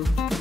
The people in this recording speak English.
you